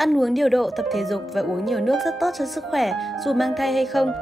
Ăn uống điều độ, tập thể dục và uống nhiều nước rất tốt cho sức khỏe, dù mang thai hay không.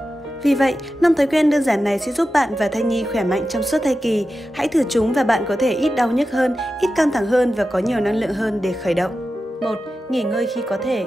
Vì vậy, năm thói quen đơn giản này sẽ giúp bạn và thai nhi khỏe mạnh trong suốt thai kỳ. Hãy thử chúng và bạn có thể ít đau nhức hơn, ít căng thẳng hơn và có nhiều năng lượng hơn để khởi động. 1. Nghỉ ngơi khi có thể.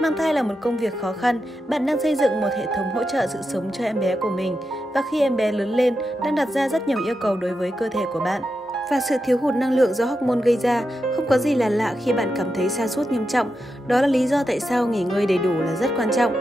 Mang thai là một công việc khó khăn, bạn đang xây dựng một hệ thống hỗ trợ sự sống cho em bé của mình và khi em bé lớn lên đang đặt ra rất nhiều yêu cầu đối với cơ thể của bạn. Và sự thiếu hụt năng lượng do hormone gây ra không có gì là lạ khi bạn cảm thấy sa sút nghiêm trọng. Đó là lý do tại sao nghỉ ngơi đầy đủ là rất quan trọng.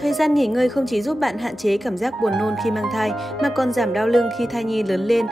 Thời gian nghỉ ngơi không chỉ giúp bạn hạn chế cảm giác buồn nôn khi mang thai mà còn giảm đau lưng khi thai nhi lớn lên,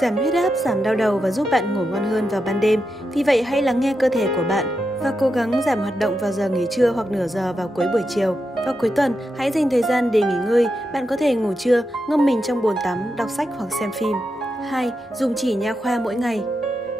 giảm huyết áp, giảm đau đầu và giúp bạn ngủ ngon hơn vào ban đêm. Vì vậy hãy lắng nghe cơ thể của bạn và cố gắng giảm hoạt động vào giờ nghỉ trưa hoặc nửa giờ vào cuối buổi chiều. Vào cuối tuần, hãy dành thời gian để nghỉ ngơi. Bạn có thể ngủ trưa, ngâm mình trong bồn tắm, đọc sách hoặc xem phim. 2. Dùng chỉ nha khoa mỗi ngày.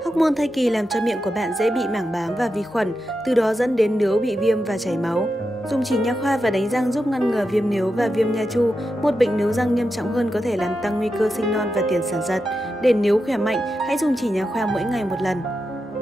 Hormone thai kỳ làm cho miệng của bạn dễ bị mảng bám và vi khuẩn, từ đó dẫn đến nướu bị viêm và chảy máu. Dùng chỉ nha khoa và đánh răng giúp ngăn ngừa viêm nướu và viêm nha chu, một bệnh nướu răng nghiêm trọng hơn có thể làm tăng nguy cơ sinh non và tiền sản giật. Để nướu khỏe mạnh, hãy dùng chỉ nha khoa mỗi ngày một lần.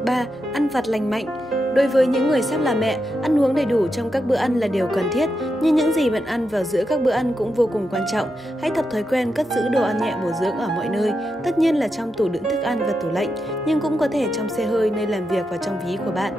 3. Ăn vặt lành mạnh. Đối với những người sắp làm mẹ, ăn uống đầy đủ trong các bữa ăn là điều cần thiết, nhưng những gì bạn ăn vào giữa các bữa ăn cũng vô cùng quan trọng. Hãy tập thói quen cất giữ đồ ăn nhẹ bổ dưỡng ở mọi nơi, tất nhiên là trong tủ đựng thức ăn và tủ lạnh, nhưng cũng có thể trong xe hơi nơi làm việc và trong ví của bạn.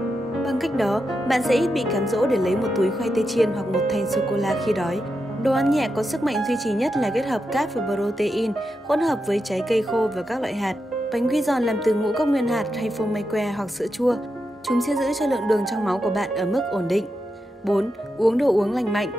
Bằng cách đó, bạn sẽ ít bị cám dỗ để lấy một túi khoai tây chiên hoặc một thanh sô-cô-la khi đói. Đồ ăn nhẹ có sức mạnh duy trì nhất là kết hợp cáp và protein, hỗn hợp với trái cây khô và các loại hạt. Bánh quy giòn làm từ ngũ cốc nguyên hạt hay phô mai que hoặc sữa chua. Chúng sẽ giữ cho lượng đường trong máu của bạn ở mức ổn định. 4. Uống đồ uống lành mạnh.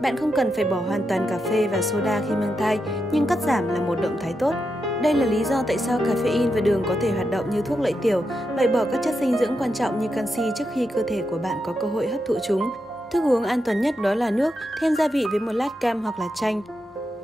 Bạn không cần phải bỏ hoàn toàn cà phê và soda khi mang thai, nhưng cắt giảm là một động thái tốt. Đây là lý do tại sao caffeine và đường có thể hoạt động như thuốc lợi tiểu, loại bỏ các chất dinh dưỡng quan trọng như canxi trước khi cơ thể của bạn có cơ hội hấp thụ chúng. Thức uống an toàn nhất đó là nước, thêm gia vị với một lát cam hoặc là chanh.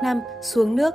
5. Xuống nước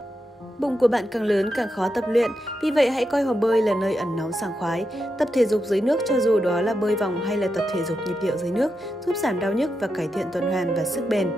Bụng của bạn càng lớn càng khó tập luyện, vì vậy hãy coi hồ bơi là nơi ẩn náu sảng khoái. Tập thể dục dưới nước cho dù đó là bơi vòng hay là tập thể dục nhịp điệu dưới nước, giúp giảm đau nhức và cải thiện tuần hoàn và sức bền.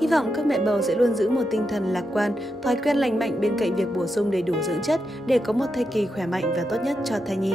Hy vọng các mẹ bầu sẽ luôn giữ một tinh thần lạc quan, thói quen lành mạnh bên cạnh việc bổ sung đầy đủ dưỡng chất để có một thai kỳ khỏe mạnh và tốt nhất cho thai nhi.